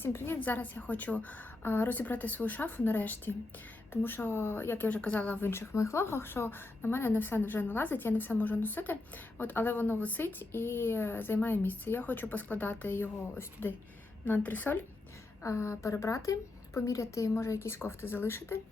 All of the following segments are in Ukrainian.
Всім привіт! Зараз я хочу розібрати свою шафу нарешті. Тому що, як я вже казала в інших моїх влогах, що на мене не все вже налазить, я не все можу носити, от, але воно висить і е, займає місце. Я хочу поскладати його ось туди на антресоль, перебрати, поміряти, може якісь кофти залишити.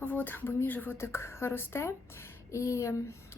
От, бо мій животик росте, і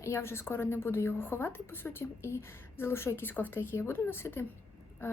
я вже скоро не буду його ховати, по суті, і залишу якісь кофти, які я буду носити,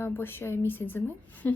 бо ще місяць зими.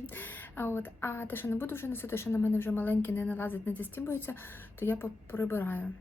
А от, а те, що не буду вже носити, що на мене вже маленькі не налазить, не застібується, то я прибираю.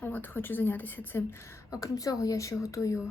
От, хочу зайнятися цим. Окрім цього, я ще готую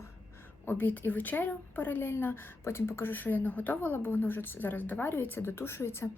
обід і вечерю паралельно. Потім покажу, що я наготовила, бо воно вже зараз доварюється, дотушується.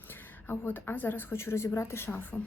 А, от, а зараз хочу розібрати шафу.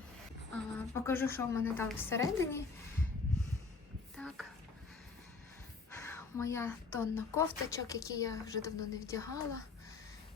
А, покажу, що в мене там всередині. Так. Моя тонна кофточок, які я вже давно не вдягала.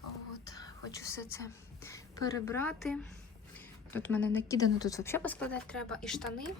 От, хочу все це перебрати. Тут в мене накидано, тут взагалі поскладати треба і штани.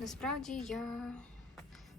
Насправді я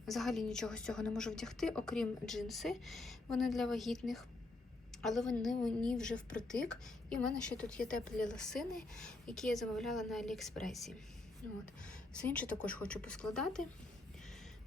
взагалі нічого з цього не можу вдягти, окрім джинси. Вони для вагітних. Але вони мені вже впритик. І в мене ще тут є теплі лосини, які я замовляла на Аліекспресі. От. Все інше також хочу поскладати,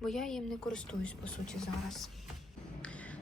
бо я їм не користуюсь, по суті, зараз.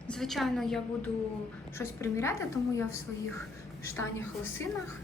Звичайно, я буду щось приміряти, тому я в своїх штанях лосинах.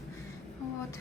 От.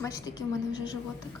Бачите, який в мене вже животик.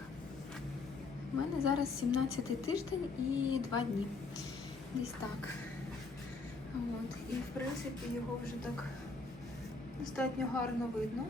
У мене зараз 17 тиждень і 2 дні. Десь так. От. І в принципі його вже так достатньо гарно видно.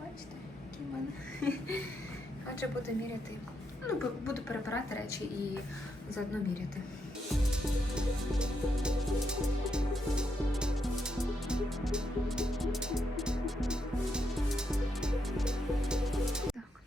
Бачите, який в мене. Отже, буду міряти. Ну, буду перебирати речі і заодно міряти. Так.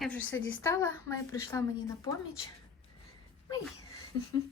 Я вже все дістала, Майя прийшла мені на поміч. Ой.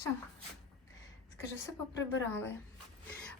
Що? Скажу, все поприбирали.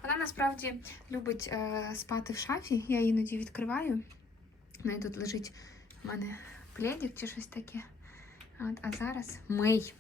Вона насправді любить е, спати в шафі, я іноді відкриваю. В неї тут лежить у мене пледик чи щось таке. От, а зараз мий.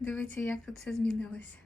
Дивіться, як тут все змінилося.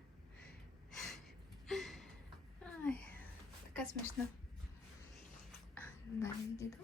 Ай, така смішна. Далі відійду.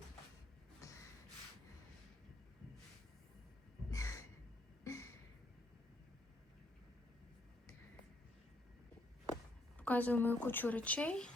Показую мою кучу речей.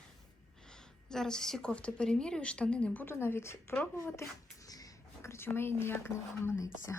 Зараз всі кофти перемірюю, штани не буду навіть пробувати. Коротше, ніяк не вгомониться.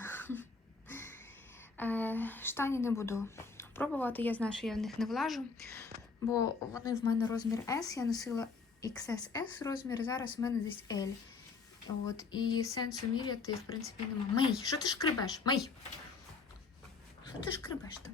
Е, Штані не буду пробувати, я знаю, що я в них не влажу, бо вони в мене розмір S, я носила XSS розмір, зараз в мене десь L. От, і сенсу міряти, в принципі, немає. Мий, що ти шкребеш? Мий! Що ти шкребеш там?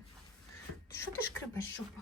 Що ти шкребеш, жопа?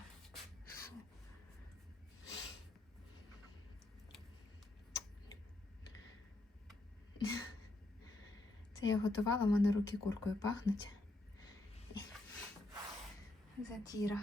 Це я готувала, в мене руки куркою пахнуть. Затіра.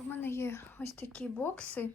У мене є ось такі бокси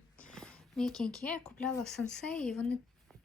м'якенькі. Я купляла в сенсеї, і вони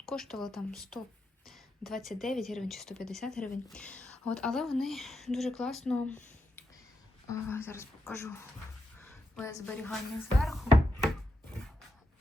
коштували там 129 гривень чи 150 гривень. От, але вони дуже класно. А, зараз покажу моє зберігання зверху.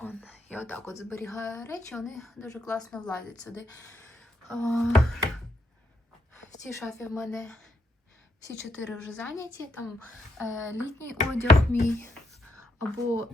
Он, я отак от зберігаю речі, вони дуже класно влазять сюди. А, в цій шафі в мене всі чотири вже зайняті. Там е, літній одяг мій, або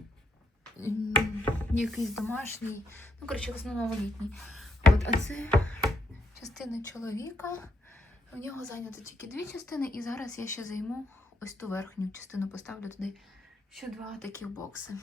м, якийсь домашній. Ну, коротше, в основному літній. От, а це частина чоловіка. В нього зайнято тільки дві частини, і зараз я ще займу ось ту верхню частину, поставлю туди ще два таких бокси.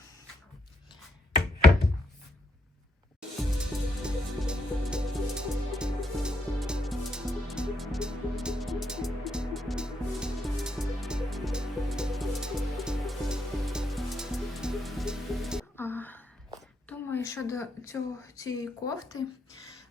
Думаю, що цього, цієї кофти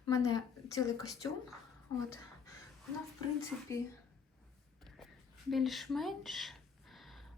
в мене цілий костюм. От. Вона, в принципі, більш-менш.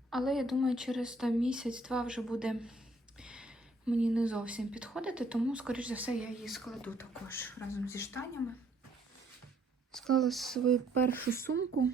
Але я думаю, через місяць-два вже буде мені не зовсім підходити, тому, скоріш за все, я її складу також разом зі штанями. Склала свою першу сумку.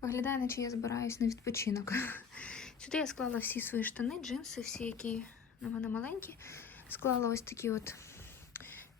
Виглядає, наче я збираюсь на відпочинок. Сюди я склала всі свої штани, джинси, всі, які на мене маленькі. Склала ось такі от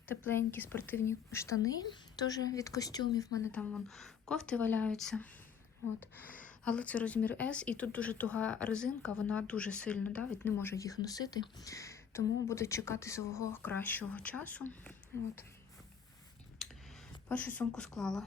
тепленькі спортивні штани, теж від костюмів. У мене там вон кофти валяються. От. Але це розмір S, і тут дуже туга резинка, вона дуже сильно давить, не можу їх носити. Тому буду чекати свого кращого часу. От. Першу сумку склала.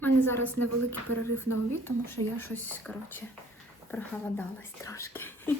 У мене зараз невеликий перерив на обід, тому що я щось, коротше, проголодалась трошки.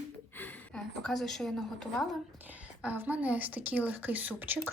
Показую, що я наготувала. В мене ось такий легкий супчик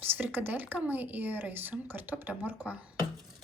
з фрикадельками і рисом, картопля, морква.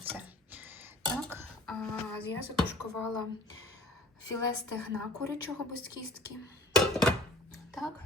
Все. Так, я затушкувала філе стегна курячого без кістки. Так.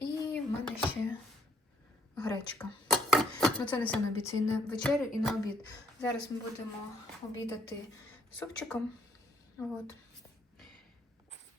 І в мене ще гречка. Ну, це не на обід, це і на вечерю, і на обід. Зараз ми будемо обідати супчиком. От.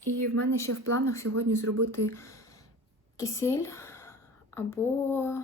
І в мене ще в планах сьогодні зробити кисель або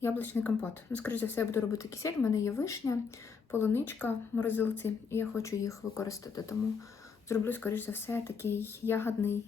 яблучний компот. Ну, скоріше за все, я буду робити кисель. У мене є вишня, полуничка в морозилці, і я хочу їх використати. Тому зроблю, скоріш за все, такий ягодний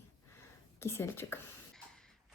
кисельчик.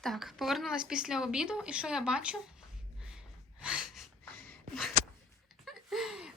Так, повернулась після обіду, і що я бачу?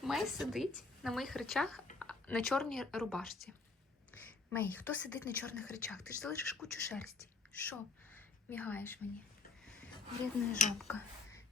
Мей сидить на моїх речах на чорній рубашці. Мей, хто сидить на чорних речах? Ти ж залишиш кучу шерсті. Що? Мігаєш мені? Бідна жопка.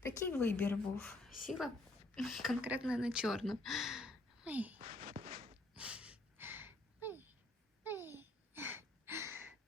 Такий вибір був. Сіла конкретно на чорну. Мей.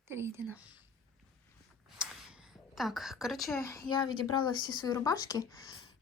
Трідіна. Так, коротше, я відібрала всі свої рубашки.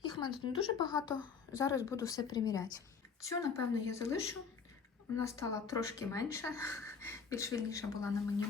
Їх в мене тут не дуже багато. Зараз буду все приміряти. Цю, напевно, я залишу. Вона стала трошки менша, більш вільніша була на мені.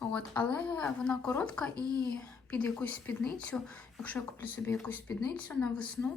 От, але вона коротка і під якусь спідницю. Якщо я куплю собі якусь спідницю на весну,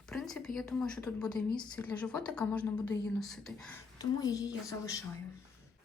в принципі, я думаю, що тут буде місце для животика, можна буде її носити. Тому її я залишаю.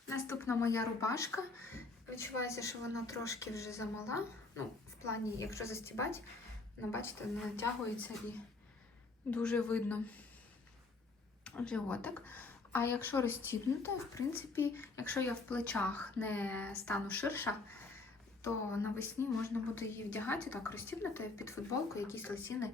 Наступна моя рубашка. Відчувається, що вона трошки вже замала. Ну, в плані, якщо застібати, вона, бачите, натягується і дуже видно животик. А якщо розтібнуто, в принципі, якщо я в плечах не стану ширша, то навесні можна буде її вдягати так розтібнуто під футболку, якісь лосіни,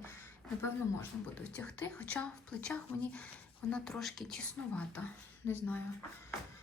напевно, можна буде втягти. Хоча в плечах мені вона трошки тіснувата. Не знаю.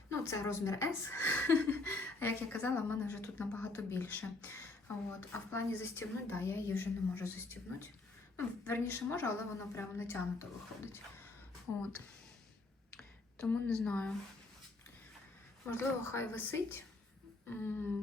Ну, це розмір S. А як я казала, в мене вже тут набагато більше. От. А в плані застібнути, да, я її вже не можу застібнути. Ну, верніше можу, але воно прямо натягнуто виходить. От. Тому не знаю. Можливо, хай висить.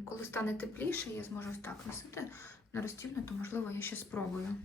Коли стане тепліше, я зможу так носити на розтібнуту, можливо, я ще спробую.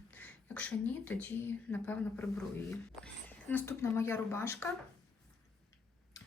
Якщо ні, тоді, напевно, приберу її. Наступна моя рубашка.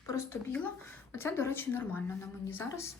Просто біла. Оця, до речі, нормальна на мені зараз.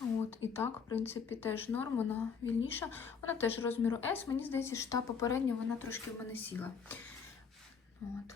От, і так, в принципі, теж норм, вона вільніша. Вона теж розміру S. Мені здається, що та попередня вона трошки в мене сіла. От.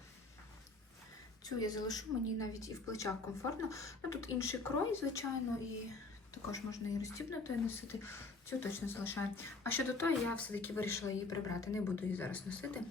Цю я залишу, мені навіть і в плечах комфортно. Ну, тут інший крой, звичайно, і також можна і розтібнутою носити. Цю точно залишаю. А щодо тої, я все-таки вирішила її прибрати. Не буду її зараз носити.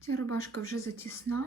Ця рубашка вже затісна.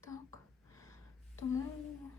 Так. Тому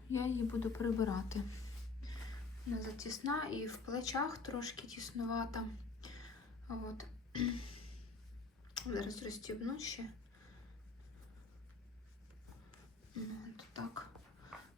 я її буду прибирати. Вона затісна і в плечах трошки тіснувата. От. Зараз розстібну ще. Ну, От так.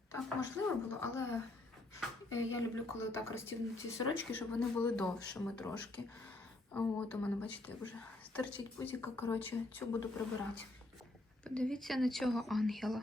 Так, можливо було, але е, я люблю, коли так розстібнуті сорочки, щоб вони були довшими трошки. От, у мене, бачите, вже стерчить пузіка. Коротше, цю буду прибирати. Подивіться на цього ангела.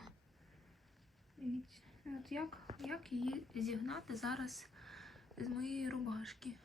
Дивіться. От як, як її зігнати зараз з моєї рубашки?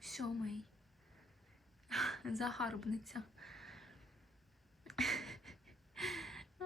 Сьомий. Загарбниця.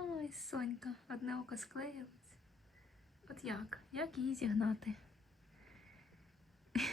Ой, Сонька, одне око склеїлось. От як? Як її зігнати?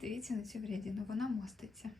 Дивіться на цю врядину, вона моститься.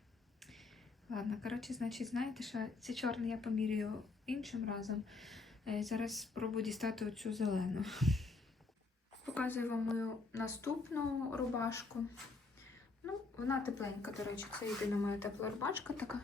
Ладно, коротше, значить, знаєте, що це чорне я помірюю іншим разом. Е, Зараз спробую дістати оцю зелену. Показую вам мою наступну рубашку. Ну, вона тепленька, до речі, це єдина моя тепла рубашка така.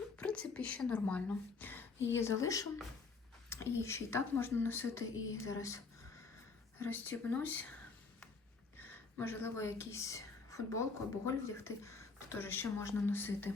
Ну, в принципі, ще нормально. Її залишу. Її ще й так можна носити. І зараз розстібнусь. Можливо, якусь футболку або голь вдягти, то теж ще можна носити.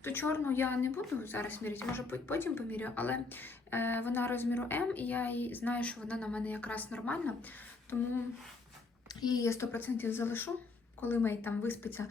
Ту чорну я не буду зараз міряти, може потім поміряю, але е, вона розміру М, і я їй знаю, що вона на мене якраз нормальна. Тому її я 100% залишу. Коли Мей там виспиться,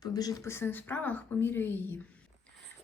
побіжить по своїм справах, поміряю її.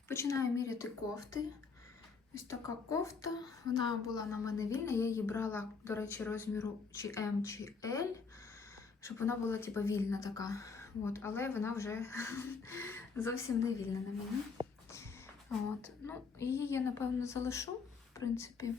Починаю міряти кофти. Ось така кофта. Вона була на мене вільна. Я її брала, до речі, розміру чи М, чи L, щоб вона була типу, вільна така. От, але вона вже зовсім не вільна на мені. От. Ну, її я, напевно, залишу, в принципі.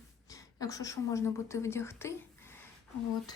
Якщо що, можна буде вдягти. От.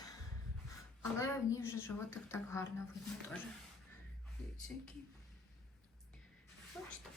Але в ній вже животик так гарно видно теж. Дивіться, який. Бачите?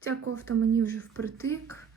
Ця кофта мені вже впритик.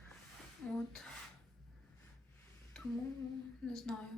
От. Тому не знаю.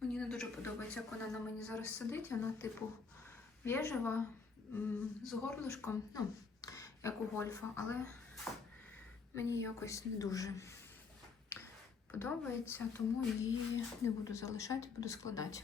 Мені не дуже подобається, як вона на мені зараз сидить. Вона, типу, в'єжева, з горлышком, ну, як у гольфа, але мені якось не дуже подобається, тому її не буду залишати, буду складати.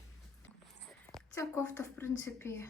Ця кофта, в принципі,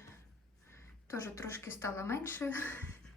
теж трошки стала меншою.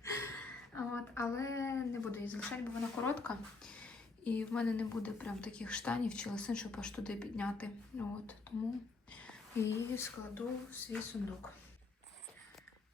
От, але не буду її залишати, бо вона коротка. І в мене не буде прям таких штанів чи лосин, щоб аж туди підняти. От, тому її складу в свій сундук.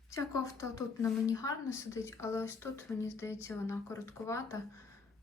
Ця кофта тут на мені гарно сидить, але ось тут, мені здається, вона короткувата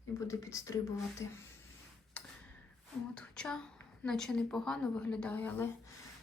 і буде підстрибувати. От, хоча, наче непогано виглядає, але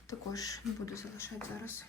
також не буду залишати зараз.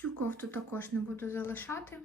Цю кофту також не буду залишати.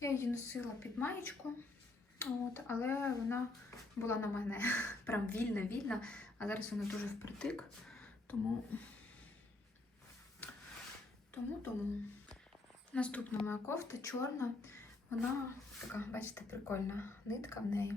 Я її носила під маєчку, от, але вона була на мене прям вільна-вільна, а зараз вона дуже впритик. Тому, тому, тому. Наступна моя кофта чорна. Вона така, бачите, прикольна нитка в неї.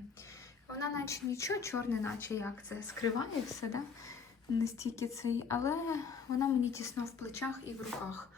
Вона наче нічого, чорне, наче як це скриває все, да? Настільки цей, але вона мені тісна в плечах і в руках.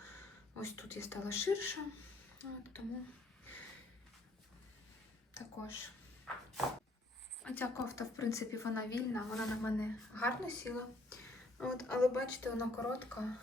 Ось тут я стала ширша, от, тому також. Оця кофта, в принципі, вона вільна, вона на мене гарно сіла. От, але бачите, вона коротка.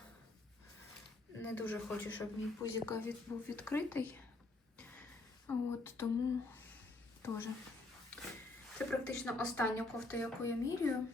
Не дуже хочу, щоб мій пузіка від, був відкритий. От, тому теж. Це практично остання кофта, яку я міряю.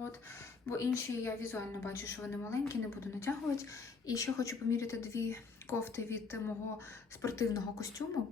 От. Бо інші я візуально бачу, що вони маленькі, не буду натягувати. І ще хочу поміряти дві кофти від мого спортивного костюму.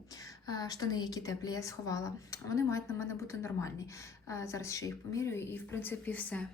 Е, Штани, які теплі, я сховала. Вони мають на мене бути нормальні. Е, Зараз ще їх помірюю, і в принципі все.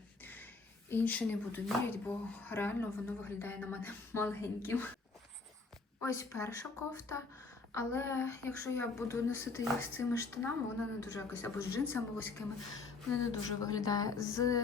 Інше не буду міряти, бо реально воно виглядає на мене маленьким. Ось перша кофта. Але якщо я буду носити їх з цими штанами, вона не дуже якось або з джинсами вузькими, вона не дуже виглядає. З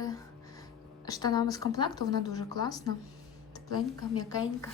штанами з комплекту вона дуже класна, тепленька, м'якенька.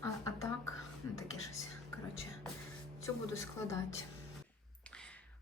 А, а так, ну таке щось. Коротше, цю буду складати.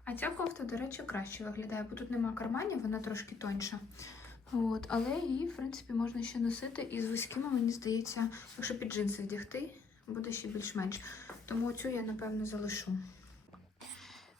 А ця кофта, до речі, краще виглядає, бо тут нема карманів, вона трошки тоньша. От, але її, в принципі, можна ще носити. І з вузькими, мені здається, якщо під джинси вдягти, буде ще більш-менш. Тому цю я, напевно, залишу.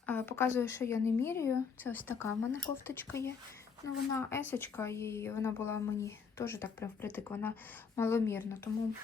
Е, Показую, що я не міряю. Це ось така в мене кофточка є. Ну, вона есочка, і вона була мені теж так прям впритик, вона маломірна, тому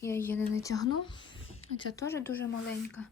я її не натягну. Ця теж дуже маленька,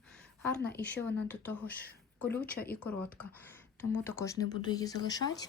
гарна, і ще вона до того ж колюча і коротка. Тому також не буду її залишати.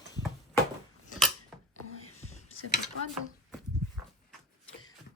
Ой, все попадало.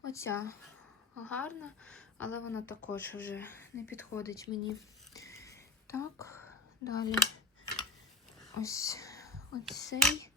Оця гарна, але вона також вже не підходить мені. Так, далі ось оцей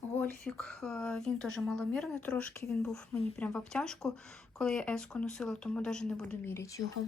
гольфік. Е, Він теж маломірний трошки, він був мені прям в обтяжку, коли я еску носила, тому навіть не буду міряти його.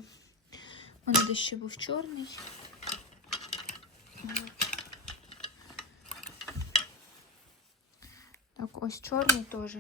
У мене ще був чорний. Так, ось чорний теж.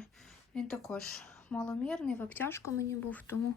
Він також маломірний, в обтяжку мені був, тому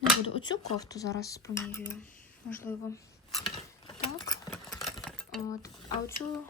не буду. Оцю кофту зараз помірюю, можливо. Так. От. А оцю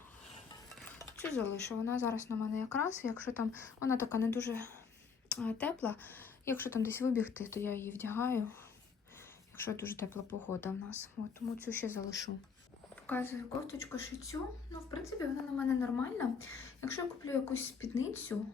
цю залишу. Вона зараз на мене якраз. Якщо там вона така не дуже е, тепла, якщо там десь вибігти, то я її вдягаю. якщо дуже тепла погода в нас. От, тому цю ще залишу. Показую кофточку шицю. Ну, в принципі, вона на мене нормальна. Якщо я куплю якусь спідницю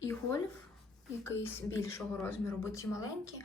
і гольф якийсь більшого розміру, бо ті маленькі,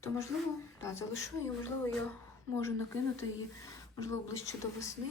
то можливо, так, залишу її, можливо, я можу накинути її, можливо, ближче до весни.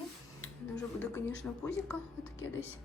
Вона вже буде, звісно, пузіка, отаке десь.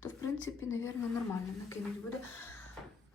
То, в принципі, навірно, нормально накинуть буде.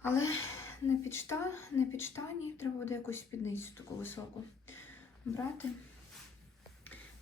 Але не під, шта, не під штані, треба буде якусь спідницю таку високу брати.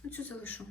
Ну, цю залишу.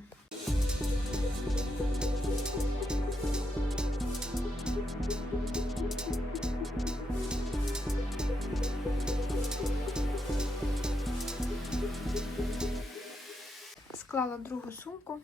Склала другу сумку.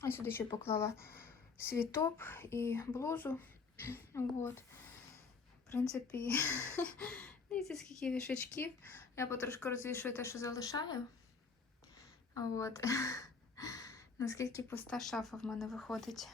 А сюди ще поклала свій топ і блузу. От. В принципі, дивіться, скільки вішачків. Я потрошку розвішую те, що залишаю. От. Наскільки пуста шафа в мене виходить.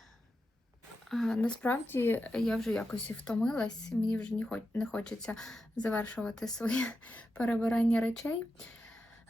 А, насправді я вже якось і втомилась, мені вже не хочеться завершувати своє перебирання речей.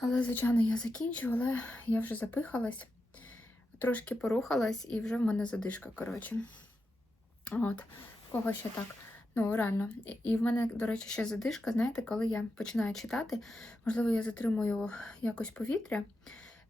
Але, звичайно, я закінчу, але я вже запихалась, трошки порухалась і вже в мене задишка, коротше. От, кого ще так. Ну, реально. І- І в мене, до речі, ще задишка, знаєте, коли я починаю читати, можливо, я затримую якось повітря,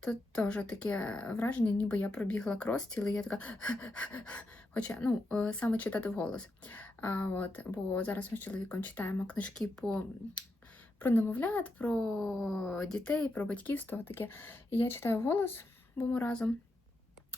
то теж таке враження, ніби я пробігла крос цілий, я така. Хоча, ну, е, саме читати вголос. А, от, бо зараз ми з чоловіком читаємо книжки по, про немовлят, про дітей, про батьківство, таке. І я читаю вголос, бо ми разом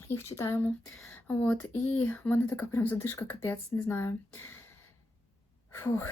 їх читаємо. От, і в мене така прям задишка капець, не знаю. Фух.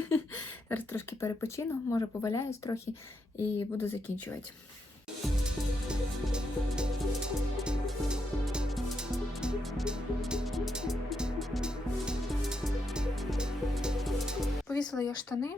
Зараз трошки перепочину, може поваляюсь трохи і буду закінчувати. Повісила я штани.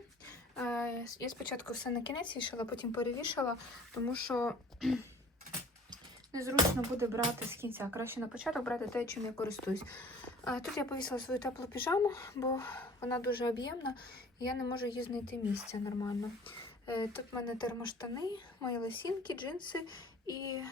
Я спочатку все на кінець вішала, потім перевішала, тому що незручно буде брати з кінця. Краще на початок брати те, чим я користуюсь. Тут я повісила свою теплу піжаму, бо вона дуже об'ємна, і я не можу їй знайти місця нормально. Е, Тут в мене термоштани, мої лосінки, джинси і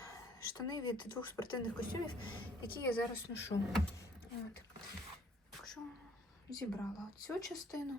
штани від двох спортивних костюмів, які я зараз ношу. От. Зібрала цю частину.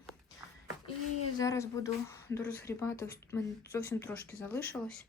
І зараз буду дорозгрібати. Ось в мене зовсім трошки залишилось.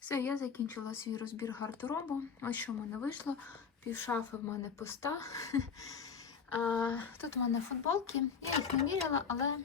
Все, я закінчила свій розбір гардеробу. Ось що в мене вийшло. Пів шафи в мене пуста. Тут у мене футболки. Я їх не міряла, але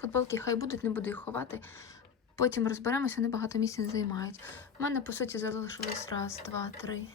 футболки хай будуть, не буду їх ховати. Потім розберемося, вони багато місця не займають. У мене, по суті, залишилось раз, два, три,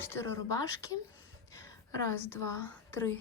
чотири рубашки. Раз, два, три.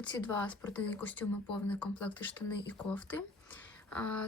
Оці два спортивні костюми, повний комплект штани і кофти.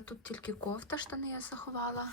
Тут тільки кофта, штани я заховала.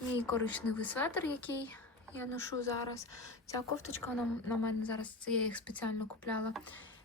Мій коричневий светр, який я ношу зараз. Ця кофточка вона на мене зараз, це я їх спеціально купляла.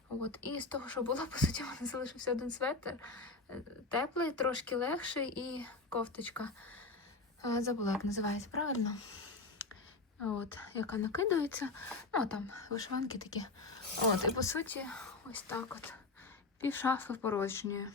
От. І з того, що було, по суті, в мене залишився один светр. Е, Теплий, трошки легший і кофточка. Забула, як називається правильно. От, яка накидається. Ну, там вишиванки такі. От, і по суті, ось так от. Пів шафи порожньої.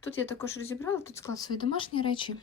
Тут я також розібрала, тут склад свої домашні речі.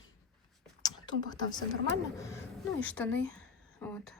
Тумбах там все нормально. Ну і штани. От.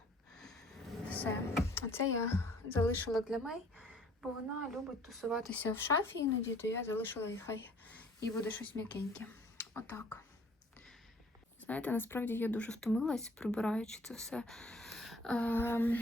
Все. А це я залишила для Мей, бо вона любить тусуватися в шафі іноді, то я залишила їй хай їй буде щось м'якеньке. Отак. Знаєте, насправді я дуже втомилась, прибираючи це все. Ем,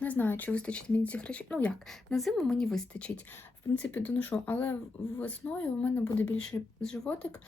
не знаю, чи вистачить мені цих речей. Ну як, на зиму мені вистачить. В принципі, доношу, але весною у мене буде більший животик,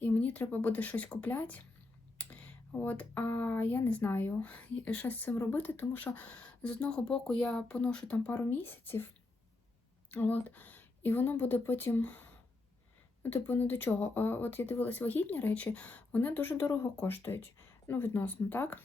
і мені треба буде щось купляти. От, а я не знаю, що з цим робити, тому що з одного боку я поношу там пару місяців, от, і воно буде потім, ну, типу, не до чого. От я дивилась вагітні речі, вони дуже дорого коштують. Ну, відносно, так?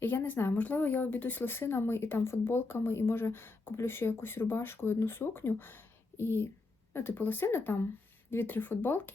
І я не знаю, можливо, я обійдусь лосинами і там футболками, і може куплю ще якусь рубашку одну сукню. І, ну, типу, лосини там, дві-три футболки,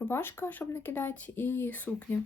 рубашка, щоб не кидати, і сукня.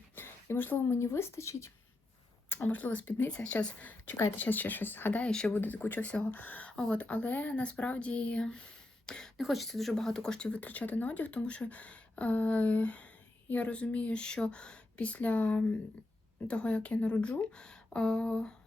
І, можливо, мені вистачить. А можливо, спідниця. Зараз, чекайте, зараз ще щось згадаю, ще буде куча всього. От, але насправді не хочеться дуже багато коштів витрачати на одяг, тому що е, Я розумію, що після того, як я народжу,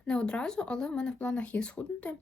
не одразу, але в мене в планах є схуднути.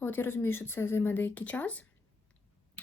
От я розумію, що це займе деякий час.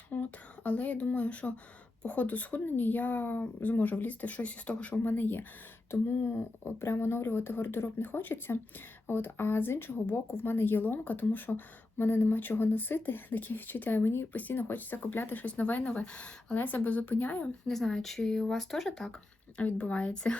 От, але я думаю, що по ходу схуднення я зможу влізти в щось із того, що в мене є. Тому о, прямо оновлювати гардероб не хочеться. От, а з іншого боку, в мене є ломка, тому що в мене нема чого носити, такі відчуття, і мені постійно хочеться купляти щось нове нове. Але я себе зупиняю. Не знаю, чи у вас теж так відбувається.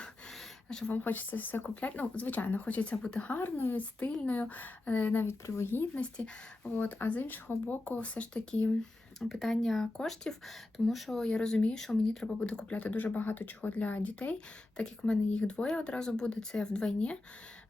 Що вам хочеться все купляти. Ну, звичайно, хочеться бути гарною, стильною, е, навіть при вагітності. От, а з іншого боку, все ж таки питання коштів, тому що я розумію, що мені треба буде купляти дуже багато чого для дітей, так як в мене їх двоє одразу буде, це вдвойні.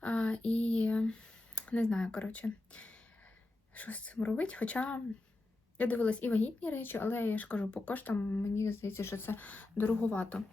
А, і не знаю, коротше, що з цим робити. Хоча я дивилась і вагітні речі, але я ж кажу, по коштам мені здається, що це дороговато.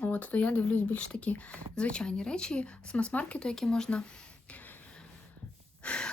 От, то я дивлюсь більш такі звичайні речі з мас-маркету, які можна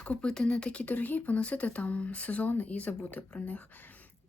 купити не такі дорогі, поносити там сезон і забути про них.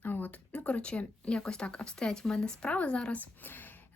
От. Ну, коротше, якось так обстоять в мене справи зараз.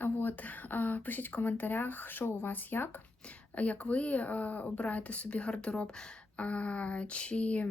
От. Пишіть в коментарях, що у вас як, як ви обираєте собі гардероб, чи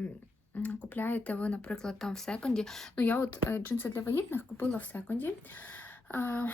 купляєте ви, наприклад, там в секонді. Ну, я от е, джинси для вагітних купила в секонді.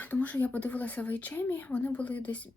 Тому що я подивилася в H&M, вони були десь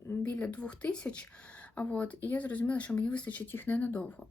біля 2000, а от, і я зрозуміла, що мені вистачить їх ненадовго.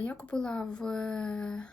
Я купила в е,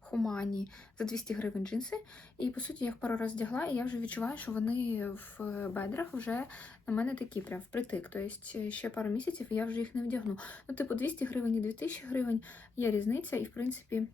Хумані за 200 гривень джинси, і по суті я їх пару раз вдягла, і я вже відчуваю, що вони в бедрах вже на мене такі прям впритик. Тобто ще пару місяців і я вже їх не вдягну. Ну, типу, 200 гривень і 2000 гривень є різниця, і в принципі,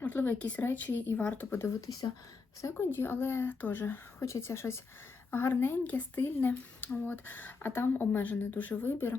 можливо, якісь речі і варто подивитися секунді, але теж хочеться щось гарненьке, стильне. От. А там обмежений дуже вибір.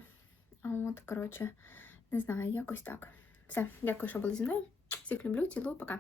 От, коротше, не знаю, якось так. Все, дякую, що були зі мною. Всіх люблю, цілую, пока.